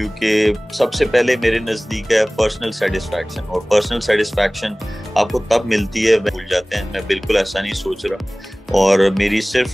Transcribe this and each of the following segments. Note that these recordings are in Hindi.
क्योंकि सबसे पहले मेरे नज़दीक है पर्सनल सेटिस्फैक्शन और पर्सनल सेटिस्फैक्शन आपको तब मिलती है भूल जाते हैं। मैं बिल्कुल ऐसा नहीं सोच रहा। और मेरी सिर्फ़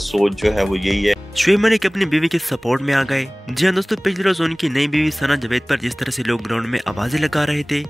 सोच जो है वो यही है। शुएब मलिक अपनी बीवी के सपोर्ट में आ गए। जी हाँ दोस्तों, पिछले रोज उनकी नई बीवी सना जवेद पर जिस तरह से लोग ग्राउंड में आवाज़ें लगा रहे थे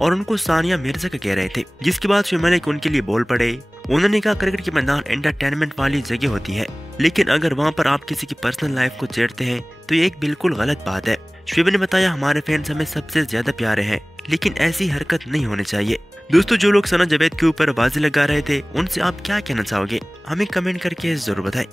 और उनको सानिया मिर्ज़ा का कह रहे थे, जिसके बाद शुएब मलिक उनके लिए बोल पड़े। उन्होंने कहा, क्रिकेट के मैदान एंटरटेनमेंट वाली जगह होती है, लेकिन अगर वहाँ पर आप किसी की पर्सनल लाइफ को छेड़ते हैं तो ये एक बिल्कुल गलत बात है। शुएब ने बताया, हमारे फैंस हमें सबसे ज़्यादा प्यारे हैं, लेकिन ऐसी हरकत नहीं होनी चाहिए। दोस्तों, जो लोग सना जवेद के ऊपर बाजी लगा रहे थे, उनसे आप क्या कहना चाहोगे? हमें कमेंट करके ज़रूर बताएँ।